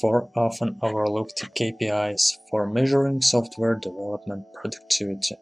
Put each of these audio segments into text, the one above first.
for often overlooked KPIs for measuring software development productivity.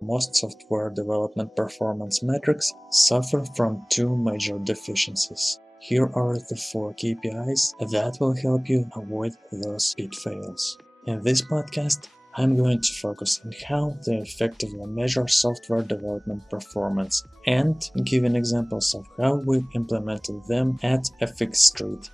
Most software development performance metrics suffer from two major deficiencies. Here are the four KPIs that will help you avoid those pitfalls. In this podcast, I'm going to focus on how to effectively measure software development performance and giving examples of how we've implemented them at FX Street.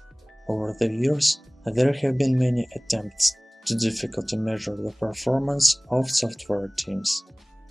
Over the years, there have been many attempts to difficult to measure the performance of software teams.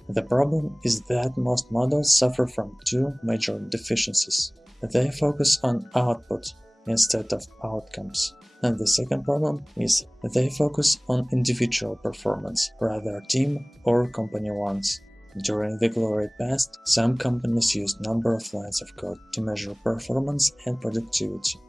The problem is that most models suffer from two major deficiencies. They focus on output instead of outcomes. And the second problem is they focus on individual performance, rather team or company ones. During the glory past, some companies used number of lines of code to measure performance and productivity.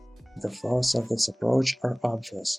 The flaws of this approach are obvious.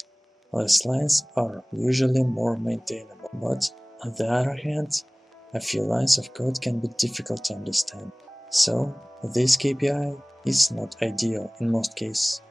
Less lines are usually more maintainable, but on the other hand, a few lines of code can be difficult to understand. So, this KPI is not ideal in most cases.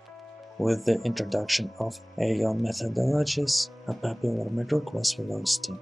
With the introduction of agile methodologies, a popular metric was velocity.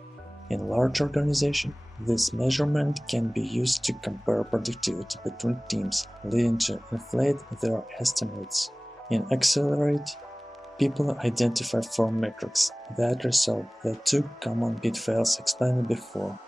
In large organizations, this measurement can be used to compare productivity between teams, leading to inflate their estimates. In Accelerate, people identify four metrics that resolve the two common pitfalls explained before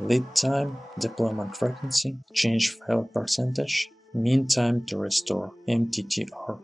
lead time, deployment frequency, change fail percentage, mean time to restore, MTTR.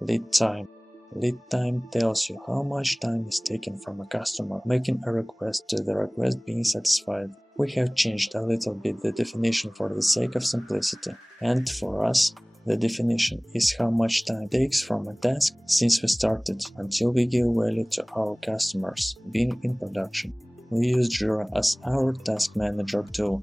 Lead time. Lead time tells you how much time is taken from a customer making a request to the request being satisfied. We have changed a little bit the definition for the sake of simplicity. And for us, the definition is how much time takes from a task since we started until we give value to our customers being in production. We use Jira as our task manager tool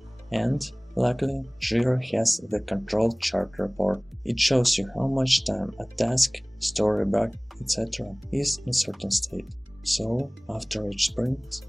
and Luckily, Jira has the control chart report. It shows you how much time a task, story bug, etc. is in certain state. So, after each sprint,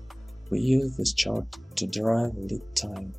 we use this chart to derive lead time.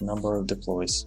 Number of deploys.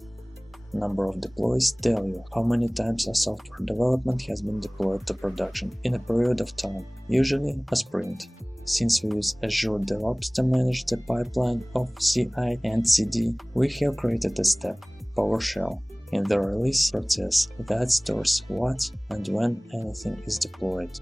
Number of deploys tell you how many times a software development has been deployed to production in a period of time, usually a sprint. Since we use Azure DevOps to manage the pipeline of CI and CD, we have created a step, PowerShell, in the release process that stores what and when anything is deployed.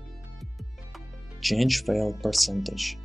Change fail percentage.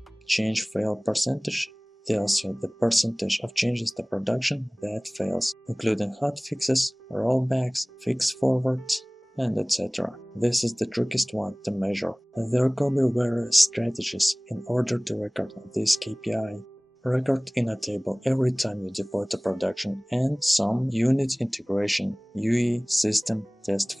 Change fail percentage tells you the percentage of changes to production that fails, including hot fixes, rollbacks, fix forwards, and etc. This is the trickiest one to measure. There could be various strategies in order to record this KPI. Record in a table every time you deploy to production and some unit integration UE system test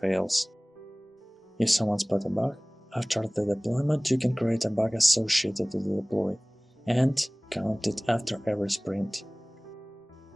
fails. If someone spot a bug, after the deployment you can create a bug associated to the deploy and count it after every sprint.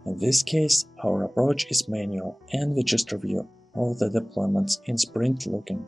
In this case, our approach is manual and we just review all the deployments in sprint looking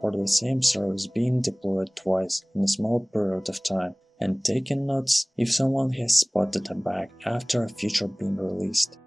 for the same service being deployed twice in a small period of time and taking notes if someone has spotted a bug after a feature being released.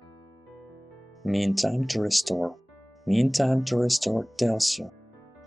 Mean time to restore. Mean time to restore tells you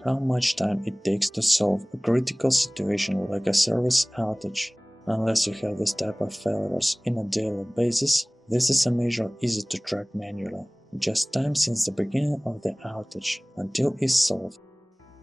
how much time it takes to solve a critical situation like a service outage. Unless you have this type of failures in a daily basis, this is a measure easy to track manually just time since the beginning of the outage until it's solved.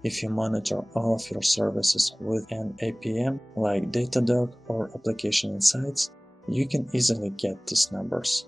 If you monitor all of your services with an APM like Datadog or Application Insights, you can easily get these numbers.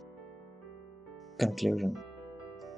Conclusion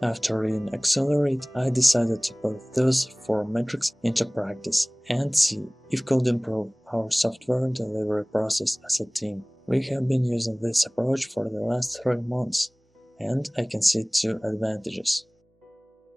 After reading Accelerate, I decided to put those four metrics into practice and see if could improve our software delivery process as a team. We have been using this approach for the last three months and I can see two advantages.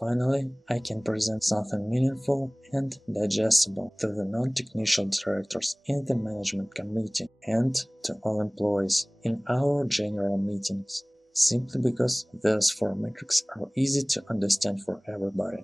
Finally, I can present something meaningful and digestible to the non-technical directors in the management committee and to all employees in our general meetings, simply because those four metrics are easy to understand for everybody.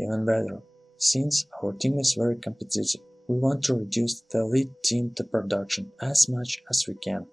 Even better, since our team is very competitive, we want to reduce the lead team to production as much as we can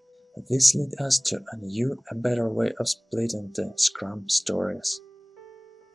this led us to a new, a better way of splitting the Scrum stories.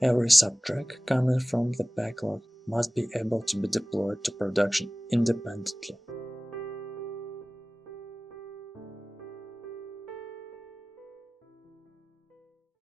Every subtrack coming from the backlog must be able to be deployed to production independently.